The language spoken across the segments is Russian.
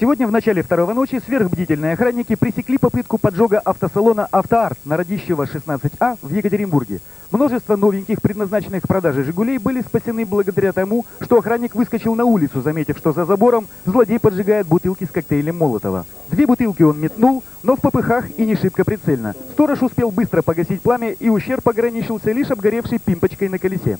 Сегодня в начале второго ночи сверхбдительные охранники пресекли попытку поджога автосалона «Автоарт» на Радищева 16А в Екатеринбурге. Множество новеньких, предназначенных к продаже «Жигулей» были спасены благодаря тому, что охранник выскочил на улицу, заметив, что за забором злодей поджигает бутылки с коктейлем Молотова. Две бутылки он метнул, но в попыхах и не шибко прицельно. Сторож успел быстро погасить пламя, и ущерб ограничился лишь обгоревшей пимпочкой на колесе.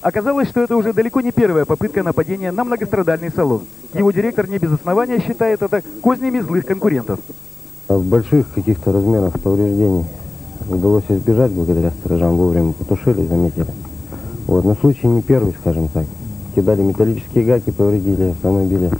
Оказалось, что это уже далеко не первая попытка нападения на многострадальный салон. Его директор не без основания считает это кознями злых конкурентов. В больших каких-то размерах повреждений удалось избежать благодаря сторожам. Вовремя потушили, заметили. Вот, но случай не первый, скажем так. Кидали металлические гаки, повредили автомобили.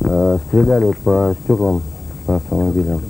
Э, стреляли по стеклам по автомобилям.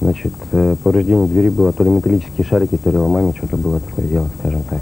Значит, э, повреждение двери было, то ли металлические шарики, то ли ломами, что-то было такое дело, скажем так.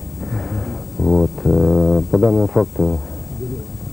Вот. э, По данному факту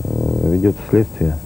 э, ведется следствие.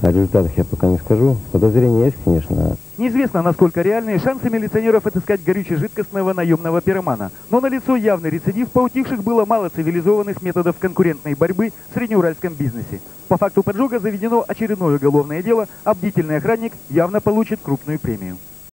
О результатах я пока не скажу. Подозрения есть, конечно. Неизвестно, насколько реальные шансы милиционеров отыскать горюче-жидкостного наемного пиромана. Но налицо явный рецидив, по утихших было мало цивилизованных методов конкурентной борьбы в среднеуральском бизнесе. По факту поджога заведено очередное уголовное дело, а бдительный охранник явно получит крупную премию.